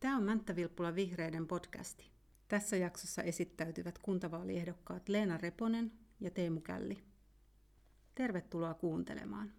Tämä on Mänttä Vilppula Vihreiden podcasti. Tässä jaksossa esittäytyvät kuntavaaliehdokkaat Leena Reponen ja Teemu Källi. Tervetuloa kuuntelemaan.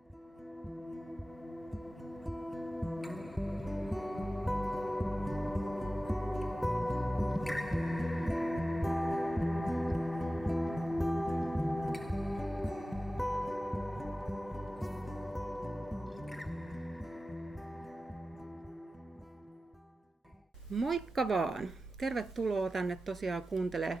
Moikka vaan! Tervetuloa tänne tosiaan kuuntelee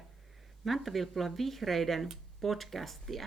Mänttä Vilppula Vihreiden podcastia.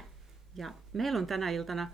Ja meillä on tänä iltana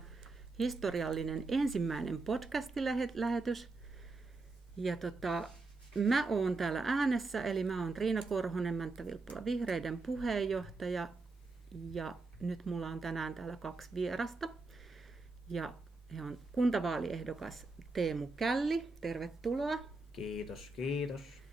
historiallinen ensimmäinen podcastilähetys. Ja tota, mä oon täällä äänessä, eli mä oon Riina Korhonen, Mänttä Vilppula Vihreiden puheenjohtaja. Ja nyt mulla on tänään täällä kaksi vierasta. Ja he on kuntavaaliehdokas Teemu Källi, tervetuloa. Kiitos, kiitos.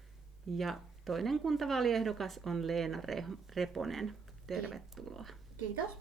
Ja toinen kuntavaaliehdokas on Leena Reponen. Tervetuloa. Kiitos.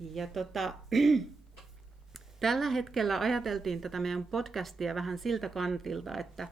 Ja tota, tällä hetkellä ajateltiin tätä meidän podcastia vähän siltä kantilta, että,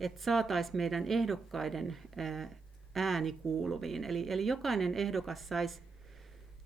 että saataisiin meidän ehdokkaiden ääni kuuluviin. Eli, eli jokainen ehdokas saisi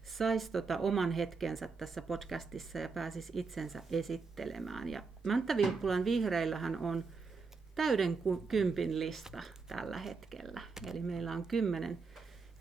sais tota oman hetkensä tässä podcastissa ja pääsisi itsensä esittelemään. Ja Mänttä Vilppulan vihreillähän on täyden kympin lista tällä hetkellä. Eli meillä on kymmenen,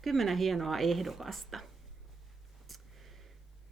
kymmenen hienoa ehdokasta.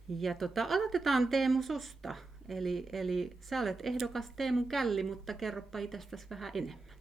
Ja tota, aloitetaan Teemu susta. Eli, eli sä olet ehdokas Teemu Källi, mutta kerropa itsestäsi vähän enemmän.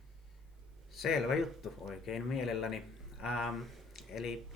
Selvä juttu, oikein mielelläni. Ähm, eli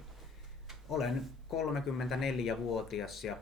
olen 34-vuotias ja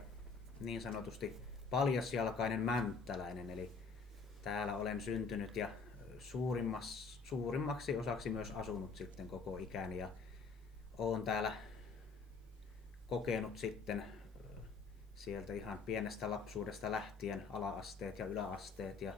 niin sanotusti paljasjalkainen mänttäläinen, eli täällä olen syntynyt ja suurimmaksi osaksi myös asunut sitten koko ikäni ja olen täällä kokenut sitten sieltä ihan pienestä lapsuudesta lähtien alaasteet ja yläasteet ja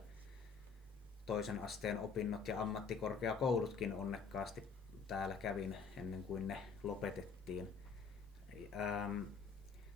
toisen asteen opinnot ja ammattikorkeakoulutkin onnekkaasti täällä kävin ennen kuin ne lopetettiin.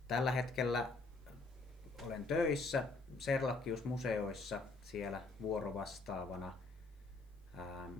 Tällä hetkellä olen töissä Serlakkius-museoissa siellä vuorovastaavana – Ähm,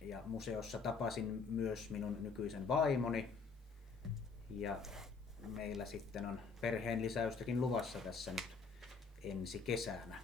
ja museossa tapasin myös minun nykyisen vaimoni. Ja meillä sitten on perheen lisäystäkin luvassa tässä nyt ensi kesänä.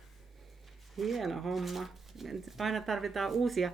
Hieno homma. Aina tarvitaan uusia,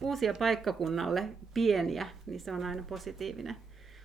uusia paikkakunnalle, pieniä, niin se on aina positiivinen,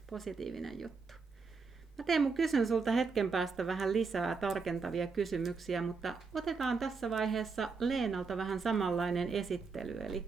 positiivinen juttu. Mä Teemu kysyn sulta hetken päästä vähän lisää tarkentavia kysymyksiä, mutta otetaan tässä vaiheessa Leenalta vähän samanlainen esittely. Eli,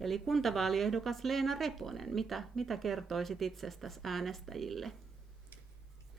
eli kuntavaaliehdokas Leena Reponen, mitä, mitä kertoisit itsestäsi äänestäjille?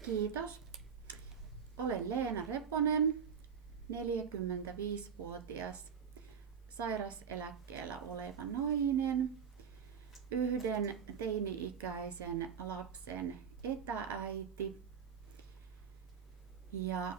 Kiitos. Olen Leena Reponen, 45-vuotias sairaseläkkeellä oleva nainen, yhden teini-ikäisen lapsen etääiti ja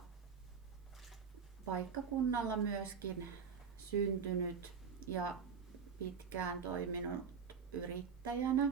paikkakunnalla myöskin syntynyt ja pitkään toiminut yrittäjänä.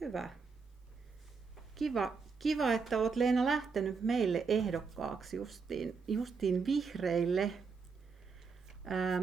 Hyvä. Kiva, kiva, että olet Leena lähtenyt meille ehdokkaaksi justiin, justiin vihreille.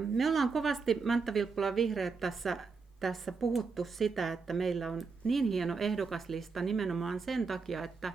Me ollaan kovasti Mänttä Vilppula Vihreät tässä tässä puhuttu sitä, että meillä on niin hieno ehdokaslista nimenomaan sen takia, että,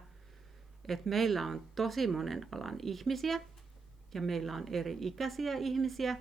että meillä on tosi monen alan ihmisiä ja meillä on eri ikäisiä ihmisiä.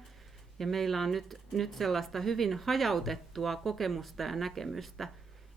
Ja meillä on nyt, nyt sellaista hyvin hajautettua kokemusta ja näkemystä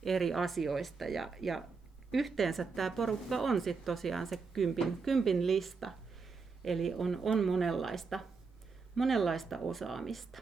eri asioista. Ja, ja yhteensä tämä porukka on sitten tosiaan se kympin, kympin lista, eli on, on monenlaista, monenlaista osaamista.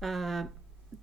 Ää,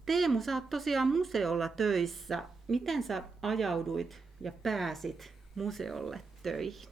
Teemu, sä oot tosiaan museolla töissä. Miten sä ajauduit ja pääsit museolle töihin?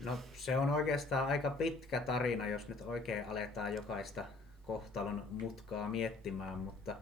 No se on oikeastaan aika pitkä tarina, jos nyt oikein aletaan jokaista kohtalon mutkaa miettimään, mutta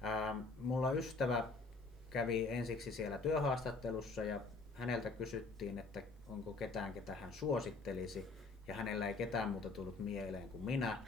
ää, mulla ystävä kävi ensiksi siellä työhaastattelussa ja häneltä kysyttiin, että onko ketään, ketä hän suosittelisi. Ja hänellä ei ketään muuta tullut mieleen kuin minä.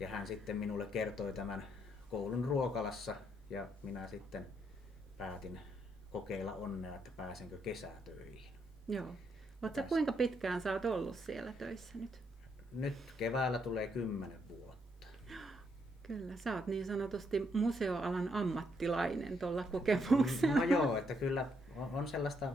Ja hän sitten minulle kertoi tämän koulun ruokalassa ja minä sitten päätin kokeilla onnea, että pääsenkö kesätöihin. Joo. Oletko kuinka pitkään sä oot ollut siellä töissä nyt? Nyt keväällä tulee kymmenen vuotta. Kyllä, sä oot niin sanotusti museoalan ammattilainen tuolla kokemuksella. No joo, että kyllä on sellaista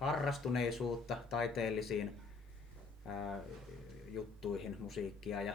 harrastuneisuutta taiteellisiin ää, juttuihin, musiikkia ja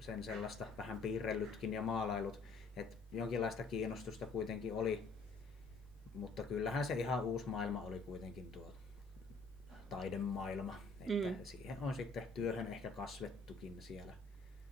sen sellaista vähän piirrellytkin ja maalailut. Et jonkinlaista kiinnostusta kuitenkin oli, mutta kyllähän se ihan uusi maailma oli kuitenkin tuo taidemaailma. Että mm. siihen on sitten työhön ehkä kasvettukin siellä.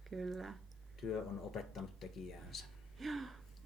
Kyllä. Työ on opettanut tekijäänsä.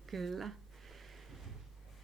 Kyllä.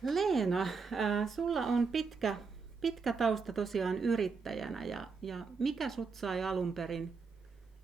Leena, äh, sulla on pitkä, pitkä tausta tosiaan yrittäjänä ja, ja mikä sut sai alun perin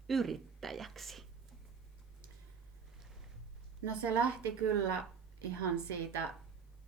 yrittäjäksi? No se lähti kyllä ihan siitä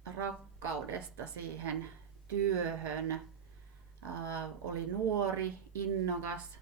rakkaudesta siihen työhön. Äh, oli nuori, innokas,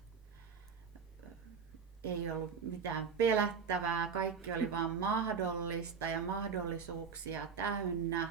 ei ollut mitään pelättävää, kaikki oli vaan mahdollista ja mahdollisuuksia täynnä.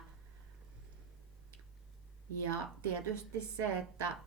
Ja tietysti se, että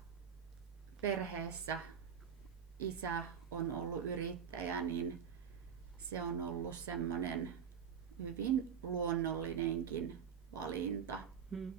perheessä isä on ollut yrittäjä, niin se on ollut semmoinen hyvin luonnollinenkin valinta. Hmm.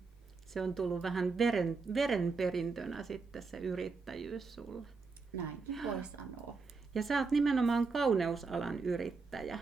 Se on tullut vähän veren, verenperintönä sitten se yrittäjyys sulle. Näin voi sanoa. Ja sä oot nimenomaan kauneusalan yrittäjä.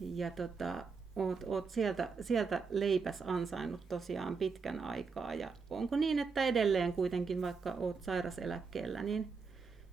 Ja tota, oot, oot sieltä, sieltä leipäs ansainnut tosiaan pitkän aikaa. Ja onko niin, että edelleen kuitenkin, vaikka oot sairaseläkkeellä, niin,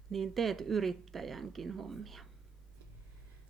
niin teet yrittäjänkin hommia?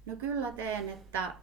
No kyllä teen, että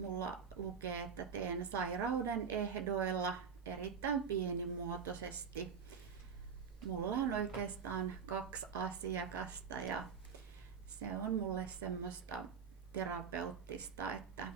mulla lukee, että teen sairauden ehdoilla erittäin pienimuotoisesti. Mulla on oikeastaan kaksi asiakasta ja se on mulle semmoista terapeuttista, että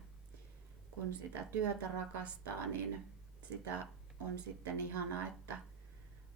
kun sitä työtä rakastaa, niin sitä on sitten ihana, että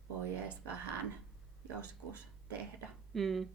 voi edes vähän joskus tehdä. Mm.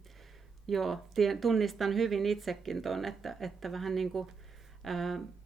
Joo, tunnistan hyvin itsekin tuon, että, että vähän niin kuin,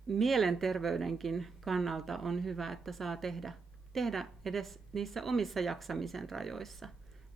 mielenterveydenkin kannalta on hyvä, että saa tehdä, tehdä edes niissä omissa jaksamisen rajoissa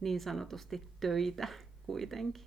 niin sanotusti töitä kuitenkin.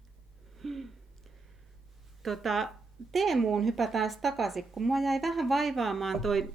Tota, Teemuun hypätään takaisin, kun mua jäi vähän vaivaamaan toi,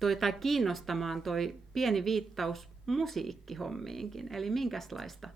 toi, tai kiinnostamaan toi pieni viittaus musiikkihommiinkin. Eli minkälaista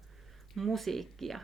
musiikkia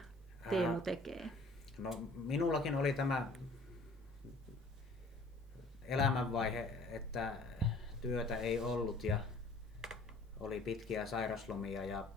Teemu tekee? No minullakin oli tämä elämänvaihe, että työtä ei ollut ja oli pitkiä sairaslomia ja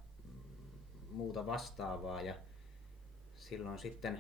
muuta vastaavaa ja silloin sitten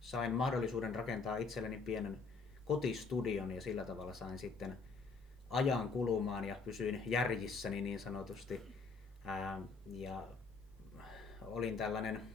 sain mahdollisuuden rakentaa itselleni pienen kotistudion ja sillä tavalla sain sitten ajan kulumaan ja pysyin järjissäni niin sanotusti. Ää, ja olin tällainen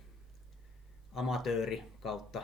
amatööri kautta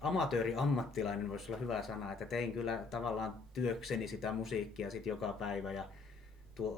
amatööri-ammattilainen voisi olla hyvä sana, että tein kyllä tavallaan työkseni sitä musiikkia sit joka päivä ja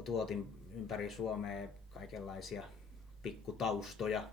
tuotin ympäri Suomea kaikenlaisia pikkutaustoja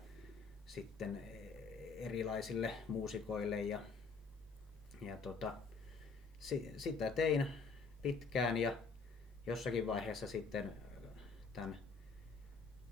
sitten erilaisille muusikoille ja, ja tota, si, sitä tein pitkään ja jossakin vaiheessa sitten tämän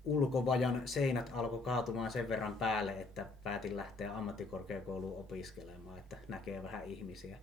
ulkovajan seinät alkoi kaatumaan sen verran päälle, että päätin lähteä ammattikorkeakouluun opiskelemaan, että näkee vähän ihmisiä.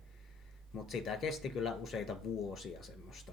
Mutta sitä kesti kyllä useita vuosia semmoista.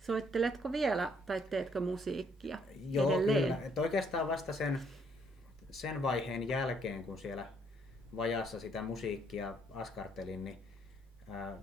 Soitteletko vielä tai teetkö musiikkia Joo, edelleen? kyllä. Et oikeastaan vasta sen, sen vaiheen jälkeen, kun siellä vajassa sitä musiikkia askartelin, niin ää,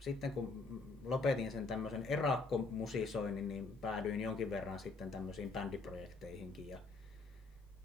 sitten kun lopetin sen tämmöisen erakkomusisoinnin, niin päädyin jonkin verran sitten tämmöisiin bändiprojekteihinkin ja,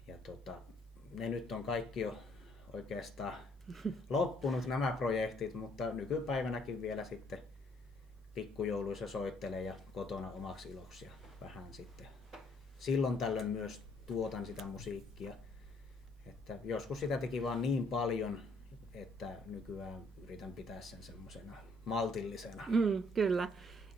ja tota, ne nyt on kaikki jo oikeastaan loppunut nämä projektit, mutta nykypäivänäkin vielä sitten pikkujouluissa soittelee ja kotona omaksi iloksi ja vähän sitten silloin tällöin myös tuotan sitä musiikkia. Että joskus sitä teki vaan niin paljon, että nykyään yritän pitää sen semmoisena maltillisena. Mm, kyllä.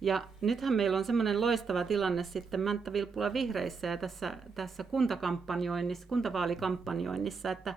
Ja nythän meillä on semmoinen loistava tilanne sitten Mänttä Vilppula Vihreissä ja tässä, tässä kuntakampanjoinnissa, kuntavaalikampanjoinnissa, että,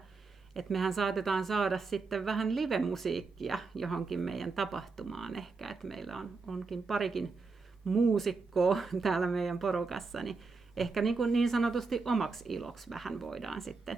että mehän saatetaan saada sitten vähän live-musiikkia johonkin meidän tapahtumaan ehkä, että meillä on, onkin parikin muusikkoa täällä meidän porukassa, niin ehkä niin, kuin niin sanotusti omaksi iloksi vähän voidaan sitten,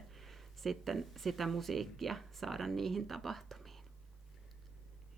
sitten sitä musiikkia saada niihin tapahtumiin.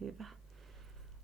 Hyvä.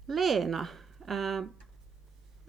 Leena, äh,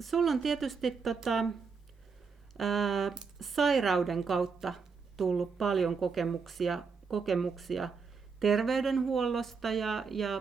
sulla on tietysti tota, ää, sairauden kautta tullut paljon kokemuksia, kokemuksia terveydenhuollosta ja, ja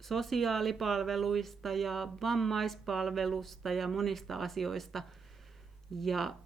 sosiaalipalveluista ja vammaispalvelusta ja monista asioista. Ja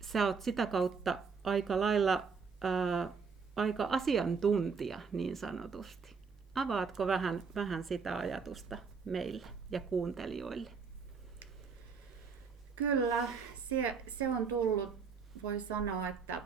sä oot sitä kautta aika lailla ää, aika asiantuntija niin sanotusti. Avaatko vähän, vähän sitä ajatusta meille ja kuuntelijoille? Kyllä, se, se on tullut, voi sanoa, että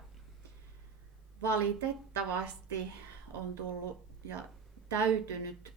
valitettavasti on tullut ja täytynyt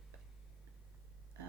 ö,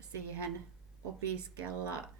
siihen opiskella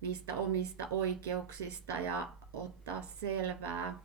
niistä omista oikeuksista ja ottaa selvää.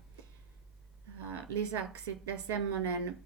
Lisäksi sitten semmoinen,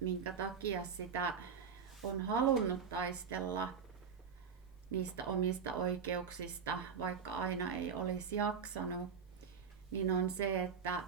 minkä takia sitä on halunnut taistella, niistä omista oikeuksista, vaikka aina ei olisi jaksanut, niin on se, että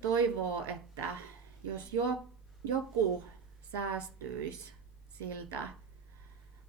toivoo, että jos jo, joku säästyisi siltä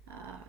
ää,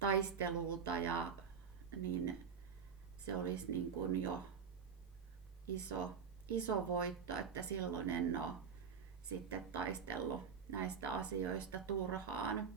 taistelulta, ja, niin se olisi niin kuin jo iso, iso voitto, että silloin en ole sitten taistellut näistä asioista turhaan.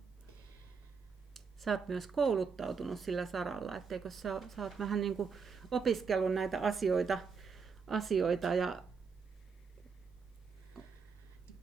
Sä oot myös kouluttautunut sillä saralla, etteikö sä, sä oot vähän niin kuin opiskellut näitä asioita, asioita ja...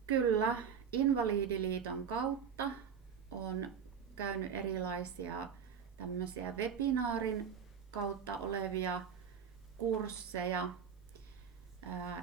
Kyllä, Invalidiliiton kautta on käynyt erilaisia tämmöisiä webinaarin kautta olevia kursseja,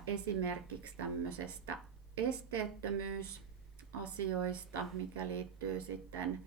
esimerkiksi tämmöisestä esteettömyysasioista, mikä liittyy sitten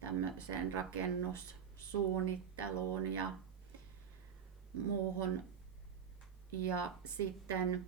tämmöiseen rakennussuunnitteluun ja muuhun. Ja sitten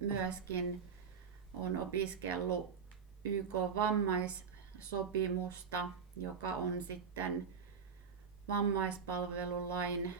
myöskin on opiskellut YK-vammaissopimusta, joka on sitten vammaispalvelulain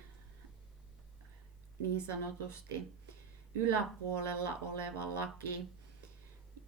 niin sanotusti yläpuolella oleva laki,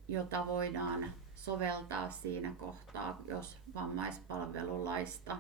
jota voidaan soveltaa siinä kohtaa, jos vammaispalvelulaista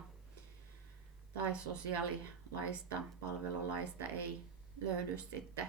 tai sosiaalilaista palvelulaista ei löydy sitten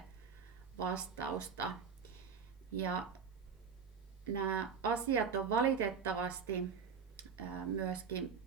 vastausta. Ja nämä asiat on valitettavasti myöskin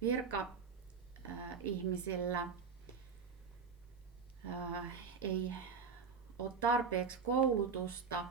virka-ihmisillä ei ole tarpeeksi koulutusta,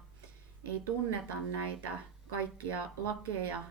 ei tunneta näitä kaikkia lakeja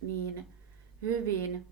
niin hyvin.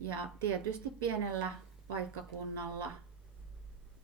Ja tietysti pienellä paikkakunnalla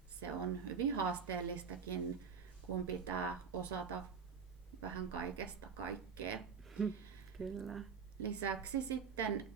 se on hyvin haasteellistakin, kun pitää osata vähän kaikesta kaikkea. Kyllä. Lisäksi sitten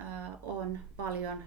äh, on paljon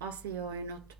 asioinut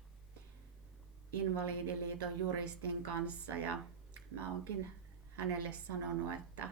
Invalidiliiton juristin kanssa ja mä oonkin hänelle sanonut, että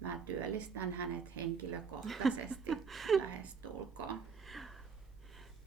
mä työllistän hänet henkilökohtaisesti lähestulkoon.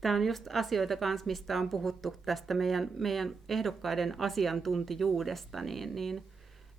Tämä on just asioita kanssa, mistä on puhuttu tästä meidän, meidän ehdokkaiden asiantuntijuudesta, niin, niin,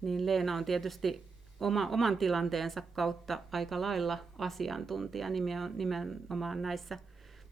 niin Leena on tietysti oma, oman tilanteensa kautta aika lailla asiantuntija nimenomaan näissä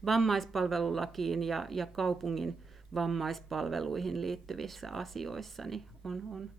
vammaispalvelulakiin ja, ja kaupungin vammaispalveluihin liittyvissä asioissa, niin on, on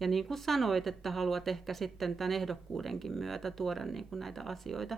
ja niin kuin sanoit, että haluat ehkä sitten tämän ehdokkuudenkin myötä tuoda niin kuin näitä asioita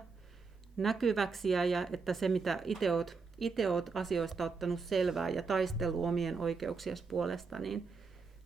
näkyväksi ja, että se mitä itse olet, itse olet asioista ottanut selvää ja taistelu omien oikeuksien puolesta, niin,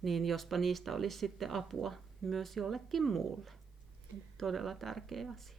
niin jospa niistä olisi sitten apua myös jollekin muulle. Todella tärkeä asia.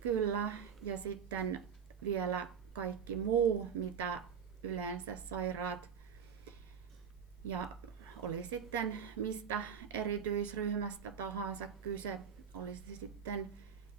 Kyllä, ja sitten vielä kaikki muu, mitä yleensä sairaat ja oli sitten mistä erityisryhmästä tahansa kyse, olisi sitten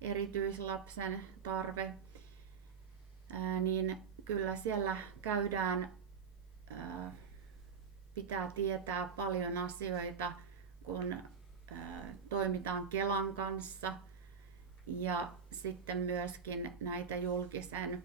erityislapsen tarve, niin kyllä siellä käydään, pitää tietää paljon asioita, kun toimitaan Kelan kanssa. Ja sitten myöskin näitä julkisen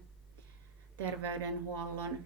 terveydenhuollon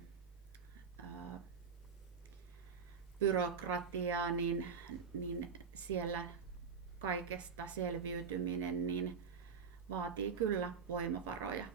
byrokratiaa, niin, niin siellä kaikesta selviytyminen niin vaatii kyllä voimavaroja.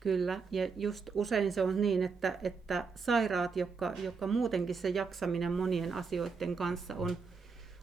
Kyllä, ja just usein se on niin, että, että sairaat, jotka, jotka muutenkin se jaksaminen monien asioiden kanssa on,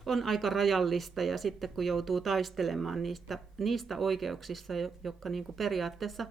on aika rajallista, ja sitten kun joutuu taistelemaan niistä, niistä oikeuksista, jotka niin kuin periaatteessa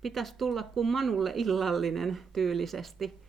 pitäisi tulla kuin manulle illallinen tyylisesti,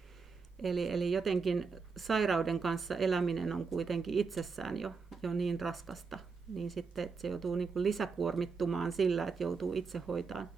Eli, eli jotenkin sairauden kanssa eläminen on kuitenkin itsessään jo, jo niin raskasta, niin sitten se joutuu niin kuin lisäkuormittumaan sillä, että joutuu itse hoitaan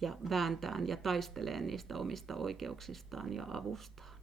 ja vääntään ja taisteleen niistä omista oikeuksistaan ja avustaan.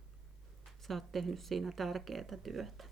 Sä oot tehnyt siinä tärkeää työtä.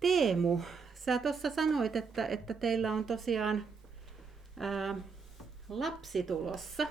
Teemu, sä tuossa sanoit, että, että teillä on tosiaan ää, lapsi tulossa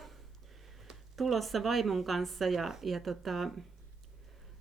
tulossa vaimon kanssa ja, ja tota,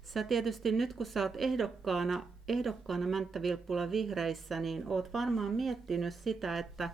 sä tietysti nyt kun sä oot ehdokkaana, ehdokkaana Mänttä-Vilppula Vihreissä, niin oot varmaan miettinyt sitä, että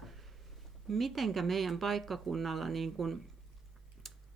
mitenkä meidän paikkakunnalla niin kun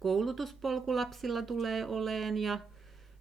koulutuspolkulapsilla tulee oleen ja,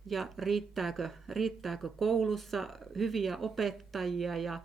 ja riittääkö, riittääkö koulussa hyviä opettajia ja,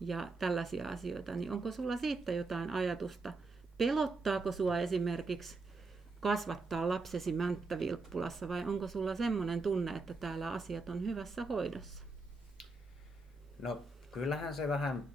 ja tällaisia asioita, niin onko sulla siitä jotain ajatusta? Pelottaako sua esimerkiksi kasvattaa lapsesi Mänttä-Vilppulassa vai onko sulla semmoinen tunne, että täällä asiat on hyvässä hoidossa? No kyllähän se vähän,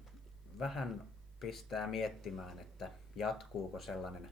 vähän pistää miettimään, että jatkuuko sellainen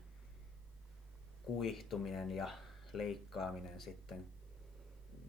kuihtuminen ja leikkaaminen sitten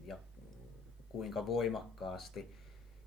ja kuinka voimakkaasti,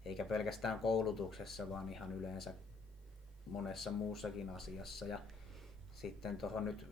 eikä pelkästään koulutuksessa, vaan ihan yleensä monessa muussakin asiassa. Ja sitten tuohon nyt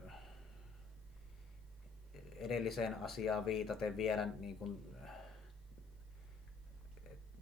edelliseen asiaan viitaten vielä, niin kuin,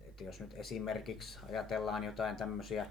että jos nyt esimerkiksi ajatellaan jotain tämmöisiä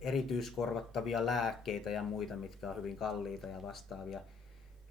erityiskorvattavia lääkkeitä ja muita, mitkä on hyvin kalliita ja vastaavia,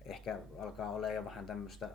ehkä alkaa olla jo vähän tämmöistä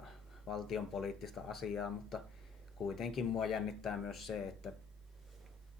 valtion poliittista asiaa, mutta kuitenkin mua jännittää myös se, että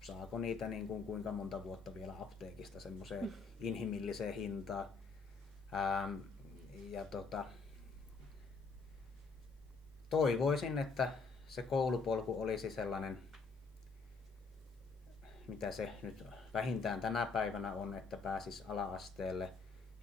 saako niitä niin kuin kuinka monta vuotta vielä apteekista semmoiseen mm. inhimilliseen hintaan. Ähm, ja tota, toivoisin, että se koulupolku olisi sellainen, mitä se nyt vähintään tänä päivänä on, että pääsis ala-asteelle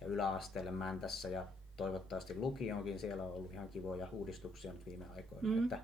ja yläasteelle Mäntässä ja toivottavasti lukioonkin. Siellä on ollut ihan kivoja uudistuksia nyt viime aikoina, mm. että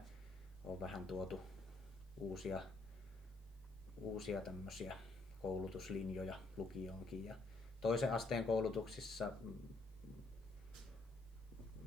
on vähän tuotu uusia, uusia tämmöisiä koulutuslinjoja lukioonkin. Ja toisen asteen koulutuksissa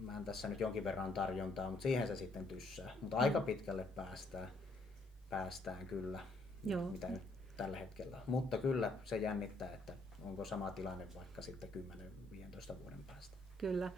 mä en tässä nyt jonkin verran tarjontaa, mutta siihen se sitten tyssää. Mutta mm. aika pitkälle päästään, päästään kyllä, Joo. mitä nyt tällä hetkellä. Mutta kyllä se jännittää, että onko sama tilanne vaikka sitten 10-15 vuoden päästä. Kyllä.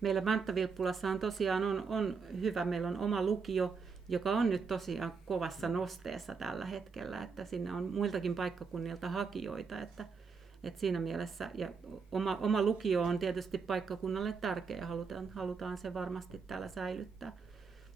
Meillä Mänttä-Vilppulassa on tosiaan on, on hyvä, meillä on oma lukio, joka on nyt tosiaan kovassa nosteessa tällä hetkellä, että sinne on muiltakin paikkakunnilta hakijoita, että et siinä mielessä, ja oma, oma lukio on tietysti paikkakunnalle tärkeä ja halutaan, halutaan se varmasti täällä säilyttää.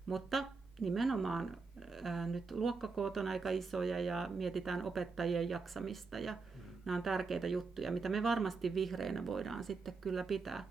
Mutta nimenomaan ää, nyt luokkakoot on aika isoja ja mietitään opettajien jaksamista ja mm. nämä on tärkeitä juttuja, mitä me varmasti vihreinä voidaan sitten kyllä pitää,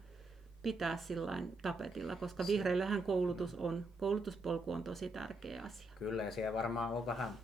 pitää sillain tapetilla, koska vihreillähän koulutus on, koulutuspolku on tosi tärkeä asia. Kyllä ja siellä varmaan on vähän,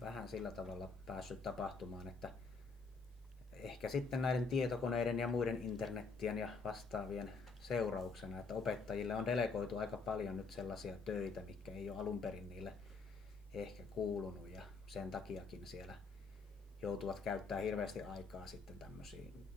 vähän sillä tavalla päässyt tapahtumaan, että ehkä sitten näiden tietokoneiden ja muiden internettien ja vastaavien seurauksena, että opettajille on delegoitu aika paljon nyt sellaisia töitä, mitkä ei ole alun perin niille ehkä kuulunut ja sen takiakin siellä joutuvat käyttää hirveästi aikaa sitten tämmöisiin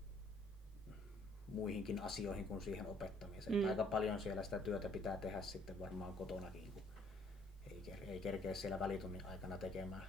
muihinkin asioihin kuin siihen opettamiseen. Mm. Aika paljon siellä sitä työtä pitää tehdä sitten varmaan kotonakin, kun ei, ei kerkeä siellä välitunnin aikana tekemään.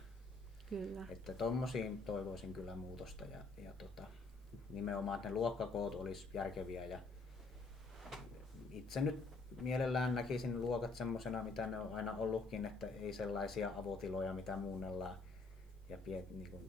Että tommosiin toivoisin kyllä muutosta ja, ja tota, nimenomaan, että ne luokkakoot olisi järkeviä ja itse nyt mielellään näkisin luokat semmoisena, mitä ne on aina ollutkin, että ei sellaisia avotiloja, mitä muunnellaan. Ja piet, niin kuin,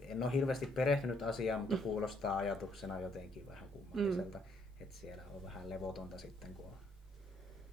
en ole hirveästi perehtynyt asiaan, mutta kuulostaa ajatuksena jotenkin vähän kummalliselta, mm. että siellä on vähän levotonta sitten, kun on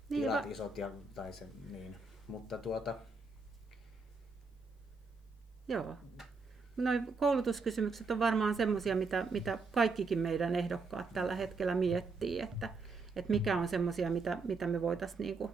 niin, tilat va- isot ja, tai se, niin. Mutta tuota, Joo. Noin koulutuskysymykset on varmaan semmoisia, mitä, mitä kaikkikin meidän ehdokkaat tällä hetkellä miettii, että, että mikä on semmoisia, mitä, mitä me voitaisiin niinku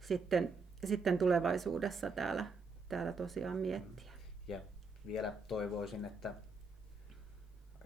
sitten, sitten tulevaisuudessa täällä, täällä tosiaan miettiä. Ja vielä toivoisin, että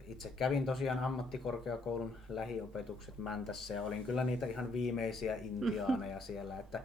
itse kävin tosiaan ammattikorkeakoulun lähiopetukset Mäntässä ja olin kyllä niitä ihan viimeisiä intiaaneja siellä, että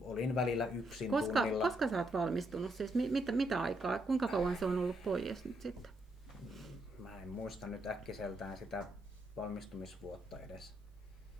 olin välillä yksin koska, tunnilla. Koska sä oot valmistunut? Siis mitä, mitä aikaa? Kuinka kauan se on ollut pois nyt sitten? Mä en muista nyt äkkiseltään sitä valmistumisvuotta edes.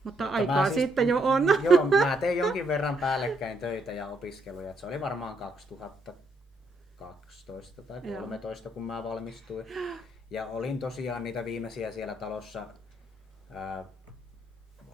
Mutta, Mutta aikaa siis, sitten jo on. Joo, mä tein jonkin verran päällekkäin töitä ja opiskeluja. Se oli varmaan 2012 tai 2013, kun mä valmistuin. Ja olin tosiaan niitä viimeisiä siellä talossa. Ää,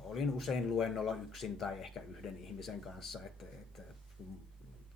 olin usein luennolla yksin tai ehkä yhden ihmisen kanssa, että, että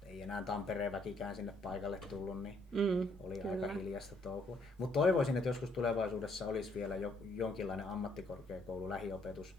ei enää Tampereen väkikään sinne paikalle tullut, niin mm, oli kyllä. aika hiljasta touhua. Mutta toivoisin, että joskus tulevaisuudessa olisi vielä jo, jonkinlainen ammattikorkeakoulu, lähiopetus,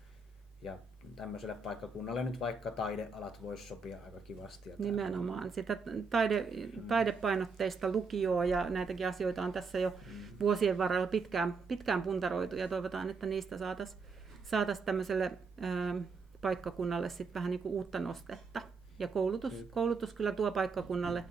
ja tämmöiselle paikkakunnalle nyt vaikka taidealat voisi sopia aika kivasti. Nimenomaan. Sitä taide, taidepainotteista lukioa ja näitäkin asioita on tässä jo mm. vuosien varrella pitkään, pitkään puntaroitu ja toivotaan, että niistä saataisiin saatais tämmöiselle ö, paikkakunnalle sit vähän niin kuin uutta nostetta. Ja koulutus, mm. koulutus kyllä tuo paikkakunnalle,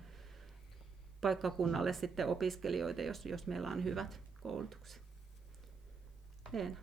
paikkakunnalle sitten opiskelijoita, jos, jos meillä on hyvät koulutukset. Leena.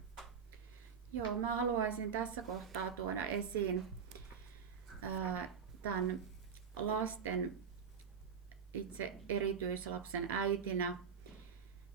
Joo, mä haluaisin tässä kohtaa tuoda esiin tämän lasten, itse erityislapsen äitinä,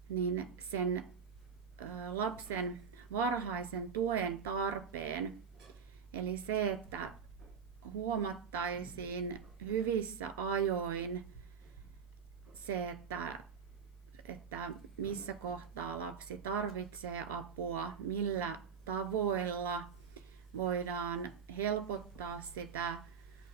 niin sen lapsen varhaisen tuen tarpeen. Eli se, että huomattaisiin hyvissä ajoin se, että, että missä kohtaa lapsi tarvitsee apua, millä tavoilla voidaan helpottaa sitä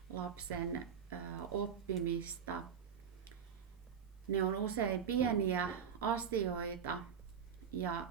lapsen oppimista. Ne on usein pieniä asioita ja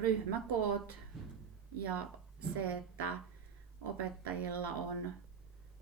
ryhmäkoot ja se, että opettajilla on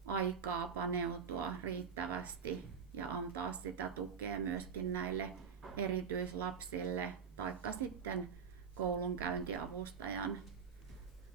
aikaa paneutua riittävästi ja antaa sitä tukea myöskin näille erityislapsille, taikka sitten koulunkäyntiavustajan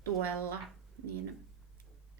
tuella, niin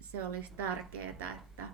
se olisi tärkeää, että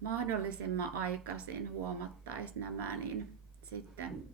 mahdollisimman aikaisin huomattaisiin nämä, niin sitten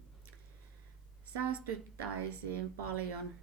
säästyttäisiin paljon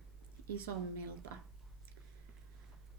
isommilta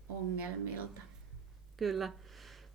ongelmilta. Kyllä.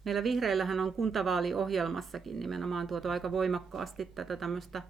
Meillä vihreillähän on kuntavaaliohjelmassakin nimenomaan tuotu aika voimakkaasti tätä tämmöistä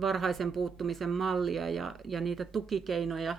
varhaisen puuttumisen mallia ja, ja niitä tukikeinoja,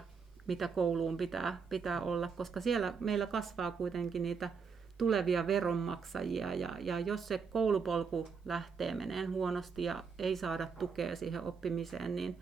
mitä kouluun pitää, pitää olla, koska siellä meillä kasvaa kuitenkin niitä tulevia veronmaksajia ja, ja jos se koulupolku lähtee meneen huonosti ja ei saada tukea siihen oppimiseen, niin,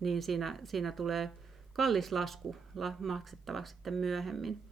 niin siinä, siinä tulee kallis lasku maksettavaksi sitten myöhemmin.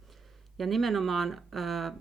Ja nimenomaan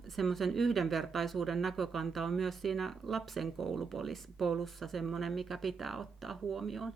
semmoisen yhdenvertaisuuden näkökanta on myös siinä lapsen koulupolussa semmoinen, mikä pitää ottaa huomioon.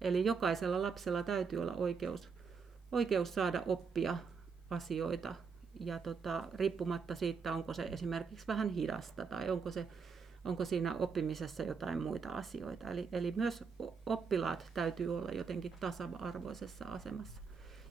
Eli jokaisella lapsella täytyy olla oikeus, oikeus saada oppia asioita ja tota, riippumatta siitä, onko se esimerkiksi vähän hidasta tai onko, se, onko siinä oppimisessa jotain muita asioita. Eli, eli myös oppilaat täytyy olla jotenkin tasa-arvoisessa asemassa.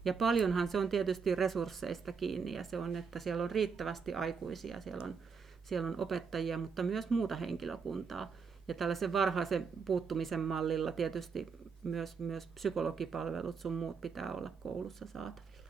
Ja paljonhan se on tietysti resursseista kiinni ja se on, että siellä on riittävästi aikuisia, siellä on, siellä on opettajia, mutta myös muuta henkilökuntaa. Ja tällaisen varhaisen puuttumisen mallilla tietysti myös, myös psykologipalvelut sun muut pitää olla koulussa saatavilla.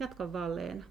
Jatka vaan Leena.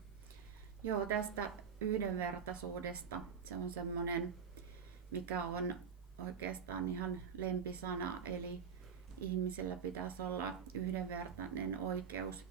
Joo, tästä yhdenvertaisuudesta. Se on semmoinen, mikä on oikeastaan ihan lempisana, eli ihmisellä pitäisi olla yhdenvertainen oikeus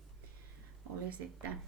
oli sitten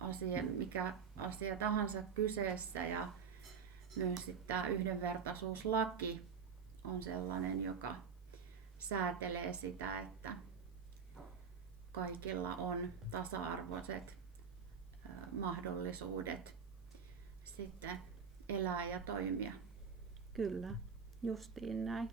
asia, mikä asia tahansa kyseessä ja myös sitten tämä yhdenvertaisuuslaki on sellainen, joka säätelee sitä, että kaikilla on tasa-arvoiset mahdollisuudet sitten elää ja toimia. Kyllä, justiin näin.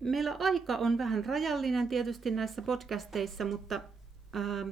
Meillä aika on vähän rajallinen tietysti näissä podcasteissa, mutta ähm,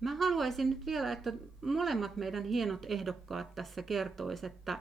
mä haluaisin nyt vielä, että molemmat meidän hienot ehdokkaat tässä kertoisivat, että,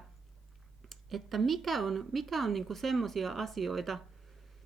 että mikä on, mikä on niin semmoisia asioita,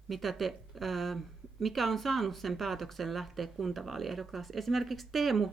mitä te, äh, mikä on saanut sen päätöksen lähteä kuntavaaliehdokkaaksi. Esimerkiksi Teemu,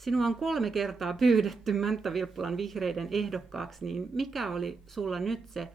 sinua on kolme kertaa pyydetty Mänttä Vilppulan vihreiden ehdokkaaksi, niin mikä oli sulla nyt se,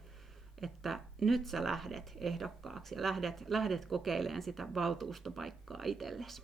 että nyt sä lähdet ehdokkaaksi ja lähdet, lähdet kokeilemaan sitä valtuustopaikkaa itsellesi?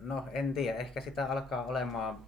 No en tiedä, ehkä sitä alkaa olemaan,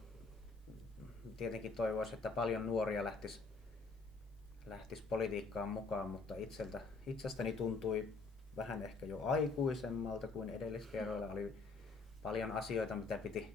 tietenkin toivoisin, että paljon nuoria lähtisi lähtis politiikkaan mukaan, mutta itseltä, itsestäni tuntui vähän ehkä jo aikuisemmalta kuin edelliskerroilla. Oli paljon asioita, mitä piti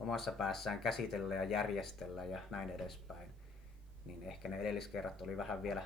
omassa päässään käsitellä ja järjestellä ja näin edespäin. Niin ehkä ne edelliskerrat oli vähän vielä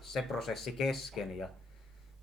se prosessi kesken ja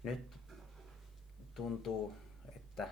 nyt tuntuu, että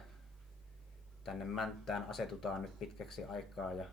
tänne Mänttään asetutaan nyt pitkäksi aikaa ja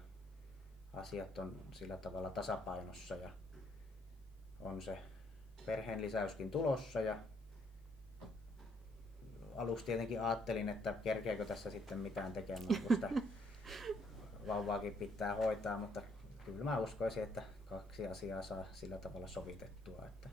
asiat on sillä tavalla tasapainossa ja on se perheen lisäyskin tulossa ja aluksi tietenkin ajattelin, että kerkeekö tässä sitten mitään tekemään, kun sitä vauvaakin pitää hoitaa, mutta kyllä mä uskoisin, että kaksi asiaa saa sillä tavalla sovitettua, että,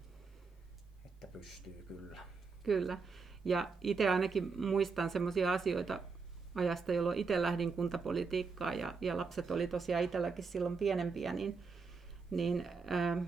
että pystyy kyllä. Kyllä. Ja itse ainakin muistan sellaisia asioita ajasta, jolloin itse lähdin kuntapolitiikkaan ja, ja lapset oli tosiaan itselläkin silloin pienempiä, niin, niin ää,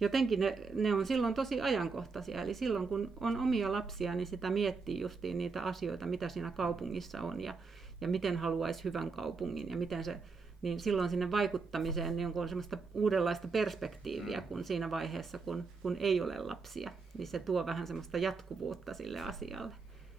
jotenkin ne, ne on silloin tosi ajankohtaisia. Eli silloin kun on omia lapsia, niin sitä miettii justiin niitä asioita, mitä siinä kaupungissa on ja, ja miten haluaisi hyvän kaupungin ja miten se, niin silloin sinne vaikuttamiseen niin on semmoista uudenlaista perspektiiviä kuin siinä vaiheessa, kun, kun ei ole lapsia. Niin se tuo vähän semmoista jatkuvuutta sille asialle.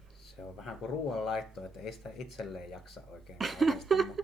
Se on vähän kuin ruoanlaitto, että ei sitä itselleen jaksa oikein kauheasti, mutta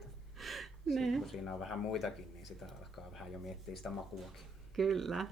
niin. kun siinä on vähän muitakin, niin sitä alkaa vähän jo miettiä sitä makuakin. Kyllä.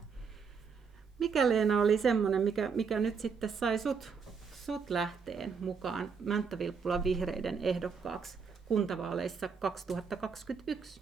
Mikä Leena oli semmoinen, mikä, mikä nyt sitten sai sut, sut lähteen mukaan Mänttä-Vilppulan vihreiden ehdokkaaksi kuntavaaleissa 2021?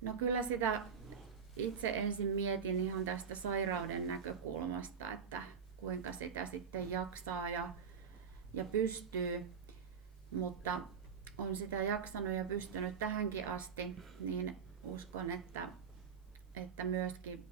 No kyllä sitä itse ensin mietin ihan tästä sairauden näkökulmasta, että kuinka sitä sitten jaksaa ja, ja pystyy, mutta on sitä jaksanut ja pystynyt tähänkin asti, niin uskon, että, että myöskin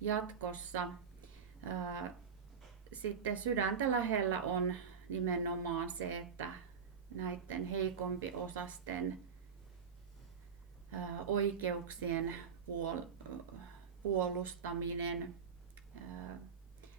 jatkossa. Sitten sydäntä lähellä on nimenomaan se, että näiden heikompi osasten oikeuksien puolustaminen,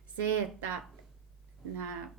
se, että nämä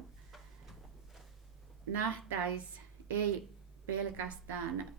nähtäisi ei pelkästään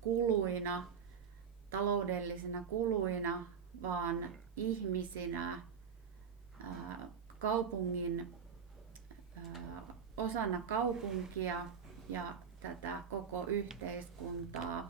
kuluina, taloudellisina kuluina, vaan ihmisinä kaupungin osana kaupunkia ja tätä koko yhteiskuntaa.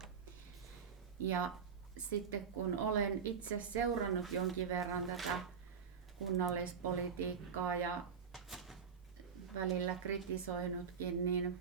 Ja sitten kun olen itse seurannut jonkin verran tätä kunnallispolitiikkaa ja välillä kritisoinutkin, niin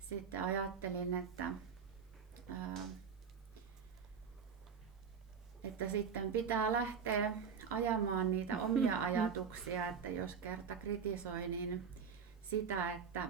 sitten ajattelin, että että sitten pitää lähteä ajamaan niitä omia ajatuksia, että jos kerta kritisoi, niin sitä, että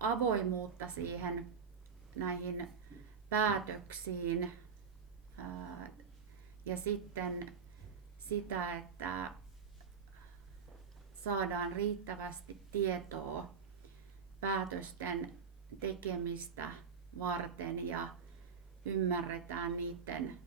avoimuutta siihen näihin päätöksiin ja sitten sitä, että saadaan riittävästi tietoa päätösten tekemistä varten ja ymmärretään niiden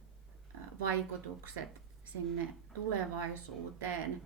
vaikutukset sinne tulevaisuuteen.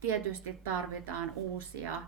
Tietysti tarvitaan uusia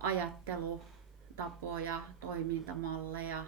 ajattelutapoja, toimintamalleja.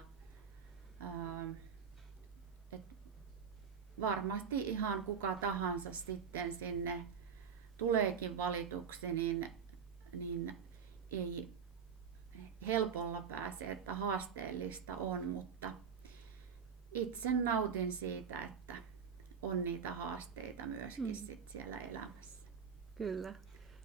Varmasti ihan kuka tahansa sitten sinne tuleekin valituksi, niin, niin ei helpolla pääse, että haasteellista on, mutta itse nautin siitä, että on niitä haasteita myöskin mm. sit siellä elämässä. Kyllä.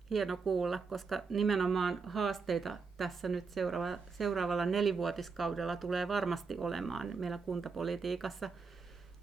Hieno kuulla, koska nimenomaan haasteita tässä nyt seuraava, seuraavalla nelivuotiskaudella tulee varmasti olemaan meillä kuntapolitiikassa,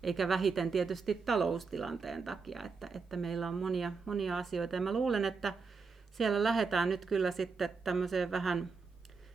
eikä vähiten tietysti taloustilanteen takia, että, että meillä on monia, monia asioita. Ja mä luulen, että siellä lähdetään nyt kyllä sitten tämmöiseen vähän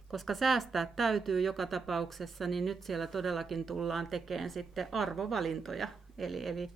koska säästää täytyy joka tapauksessa, niin nyt siellä todellakin tullaan tekemään sitten arvovalintoja. Eli, eli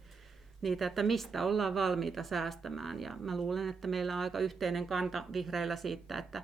niitä, että mistä ollaan valmiita säästämään. Ja mä luulen, että meillä on aika yhteinen kanta vihreillä siitä, että,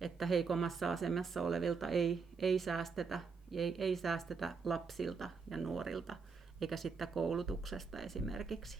että heikommassa asemassa olevilta ei, ei, säästetä, ei, ei säästetä lapsilta ja nuorilta, eikä sitten koulutuksesta esimerkiksi.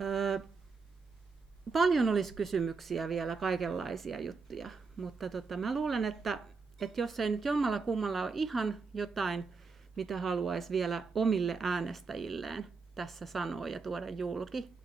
Öö, paljon olisi kysymyksiä vielä, kaikenlaisia juttuja, mutta tota, mä luulen, että, että jos ei nyt jommalla kummalla ole ihan jotain, mitä haluaisi vielä omille äänestäjilleen tässä sanoa ja tuoda julki,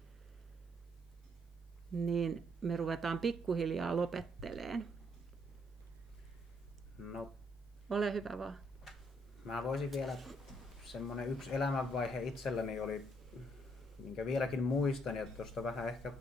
niin me ruvetaan pikkuhiljaa lopetteleen. No, Ole hyvä vaan. mä voisin vielä, semmonen yksi elämänvaihe itselläni oli, minkä vieläkin muistan, ja tuosta vähän ehkä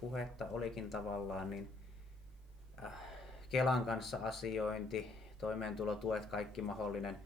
puhetta olikin tavallaan, niin Kelan kanssa asiointi, toimeentulotuet, kaikki mahdollinen,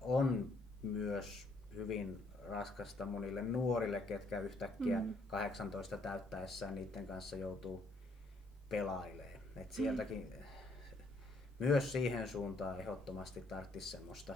on myös hyvin raskasta monille nuorille, ketkä yhtäkkiä Mm. 18 täyttäessään niiden kanssa joutuu pelailemaan. Et sieltäkin myös siihen suuntaan ehdottomasti tarvitsisi semmoista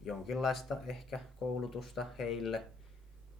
jonkinlaista ehkä koulutusta heille.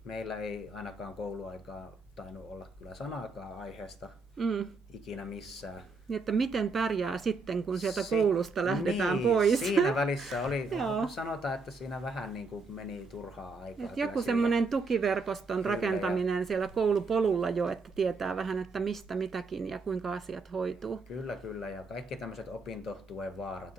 Meillä ei ainakaan kouluaikaa tainnut olla kyllä sanaakaan aiheesta Mm. ikinä missään. Niin, että miten pärjää sitten, kun sieltä Si- koulusta lähdetään niin, pois. Siinä välissä oli, sanotaan, että siinä vähän niin kuin meni turhaa aikaa. Et joku semmoinen tukiverkoston Kyllä, rakentaminen siellä koulupolulla jo, että tietää vähän, että mistä mitäkin ja kuinka asiat hoituu. Kyllä, kyllä. Ja kaikki tämmöiset opintotuen vaarat,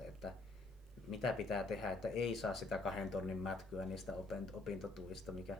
että mitä pitää tehdä, että ei saa sitä kahden tonnin mätkyä niistä opin- opintotuista, mikä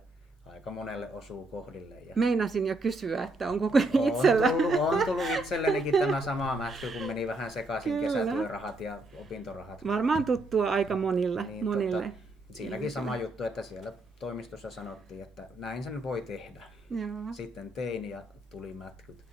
aika monelle osuu kohdille. Ja Meinasin jo kysyä, että onko on, itsellä... tullut, on tullut itsellenikin tämä sama mätky, kun meni vähän sekaisin Kyllä. kesätyörahat ja opintorahat. Varmaan tuttua aika monilla, Niin, monille. Tota, siinäkin sama juttu, että siellä toimistossa sanottiin, että näin sen voi tehdä. Joo. Sitten tein ja tuli mätkyt.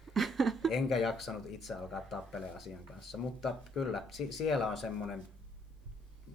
Enkä jaksanut itse alkaa tappele asian kanssa, mutta kyllä si- siellä on semmoinen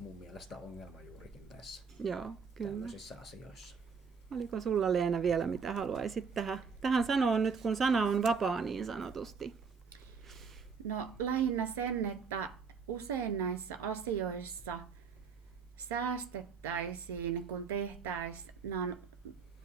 mun mielestä ongelma juurikin tässä Joo, kyllä. tämmöisissä asioissa. Oliko sulla Leena vielä mitä haluaisit tähän, tähän sanoa nyt, kun sana on vapaa niin sanotusti? No lähinnä sen, että usein näissä asioissa säästettäisiin, kun tehtäisiin, nämä on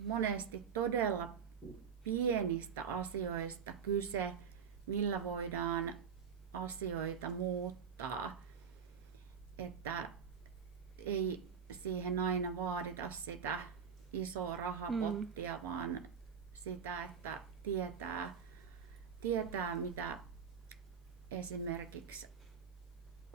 monesti todella pienistä asioista kyse, millä voidaan asioita muuttaa. Että ei siihen aina vaadita sitä isoa rahapottia, mm. vaan sitä, että tietää, tietää mitä esimerkiksi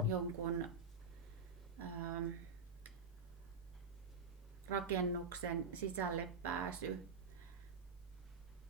jonkun ähm, rakennuksen sisälle pääsy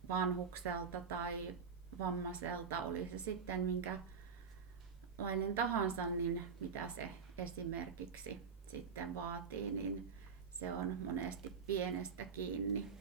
vanhukselta tai vammaiselta, oli se sitten minkälainen tahansa, niin mitä se esimerkiksi sitten vaatii, niin se on monesti pienestä kiinni.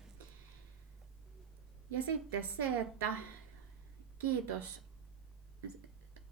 Ja sitten se, että kiitos,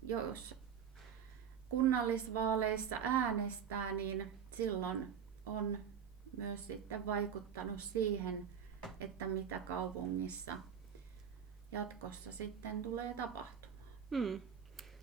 jos kunnallisvaaleissa äänestää, niin silloin on myös sitten vaikuttanut siihen, että mitä kaupungissa jatkossa sitten tulee tapahtumaan. Hmm.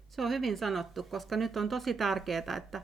Se on hyvin sanottu, koska nyt on tosi tärkeää, että,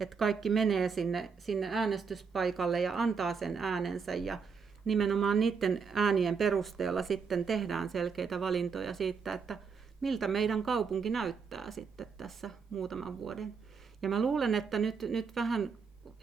että kaikki menee sinne, sinne äänestyspaikalle ja antaa sen äänensä ja nimenomaan niiden äänien perusteella sitten tehdään selkeitä valintoja siitä, että miltä meidän kaupunki näyttää sitten tässä muutaman vuoden. Ja mä luulen, että nyt, nyt vähän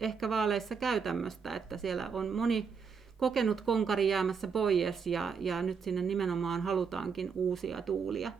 ehkä vaaleissa käy tämmöistä, että siellä on moni kokenut konkari jäämässä pois ja, ja nyt sinne nimenomaan halutaankin uusia tuulia.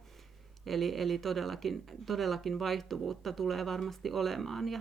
Eli, eli todellakin, todellakin vaihtuvuutta tulee varmasti olemaan. Ja,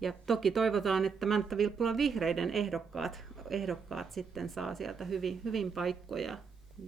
ja toki toivotaan, että Mänttä Vilppulan vihreiden ehdokkaat, ehdokkaat sitten saa sieltä hyvin, hyvin paikkoja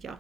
ja,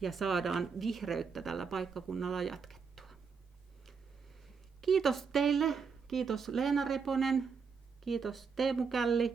ja saadaan vihreyttä tällä paikkakunnalla jatkettua. Kiitos teille, kiitos Leena Reponen, kiitos Teemu Källi,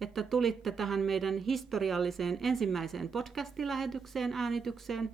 että tulitte tähän meidän historialliseen ensimmäiseen podcastilähetykseen, äänitykseen.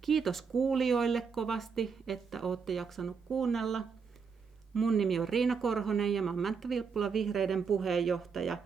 Kiitos kuulijoille kovasti, että olette jaksanut kuunnella. Mun nimi on Riina Korhonen ja mä oon Mänttä Vilppula Vihreiden puheenjohtaja.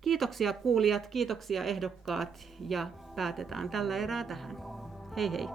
Kiitoksia kuulijat, kiitoksia ehdokkaat ja päätetään tällä erää tähän. Hei hei!